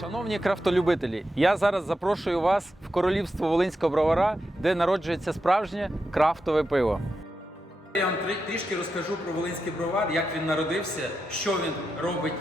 Шановні крафтолюбителі, я зараз запрошую вас в королівство Волинського бровара, де народжується справжнє крафтове пиво. Я вам трішки розкажу про Волинський бровар, як він народився, що він робить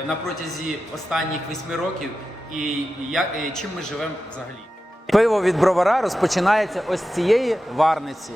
е, на протязі останніх восьми років і, і чим ми живемо взагалі. Пиво від бровара розпочинається ось з цієї варниці.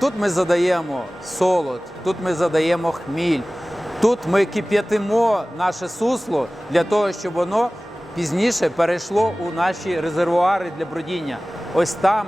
Тут ми задаємо солод, тут ми задаємо хміль, тут ми кип'ятимо наше сусло для того, щоб воно пізніше перейшло у наші резервуари для бродіння. Ось там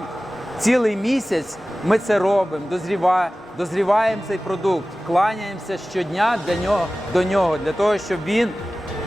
цілий місяць ми це робимо, дозріва, дозріваємо цей продукт, кланяємося щодня для нього, до нього, для того, щоб він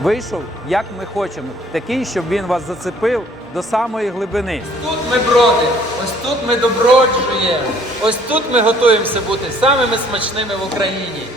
вийшов, як ми хочемо, такий, щоб він вас зацепив до самої глибини. Тут ми бродимо, ось тут ми доброджуємо, ось тут ми готуємося бути самими смачними в Україні.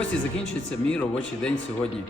Ось і закінчується мій робочий день сьогодні.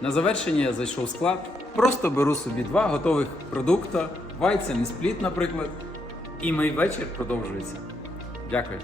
На завершення я зайшов в склад, просто беру собі два готових продукта, вайцен і спліт, наприклад, і мій вечір продовжується. Дякую.